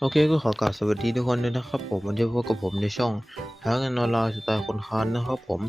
โอเคก็ขอกราบสวัสดีทุกคนด้วยนะครับผมวันนี้พบกับผมในช่องหาเงินออนไลน์สไตล์คนค้านนะครับผม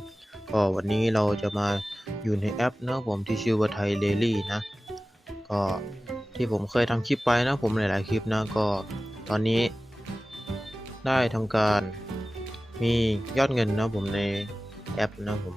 ก็วันนี้เราจะมาอยู่ในแอปนะครับผมที่ชื่อว่าไทยเ a ลี่นะก็ที่ผมเคยทำคลิปไปนะผมหลาย ๆ คลิปนะก็ตอนนี้ได้ทำการมียอดเงินนะผมในแอปนะผม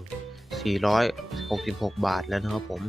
466 บาทแล้วนะครับผม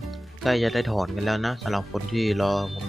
ใกล้จะได้ถอนกันแล้วนะสำหรับคนที่รอผม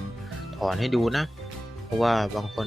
ถอนให้ดูนะ ราะว่าบางคน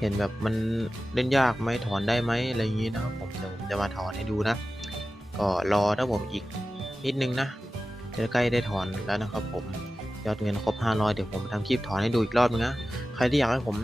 เห็นแบบมันเล่นยากไหมถอนได้ไหมอะไรอย่างนี้นะครับผมเดี๋ยวผมจะมาถอนให้ดูนะ ก็รอถ้าผมอีกนิดนึงนะจะใกล้ได้ถอนแล้วนะครับผมยอดเงินครบ 500 เดี๋ยวผมทำคลิปถอนให้ดูอีกรอบนึงนะใครที่อยากให้ผม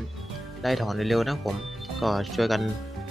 ได้ถอนเร็วๆนะผมก็ช่วยกัน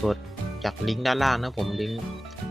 กดจากลิงก์ด้านล่างนะผมลิงก์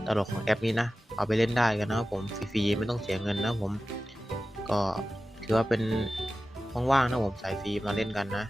ตลกของแอปนี้นะเอาไปเล่นได้กันนะครับผมฟรีๆไม่ต้องเสียเงินนะผมก็ถือว่าเป็น ว่างๆนะผมสายฟรีมาเล่นกันนะ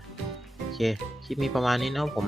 โอเคคลิปมีประมาณนี้นะผม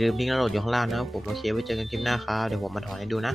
ลืมลิงก์ดาวน์โหลดอยู่ข้างล่างนะผมโอเคไว้เจอกันคลิปหน้าครับเดี๋ยวผมมาถอนให้ดูนะ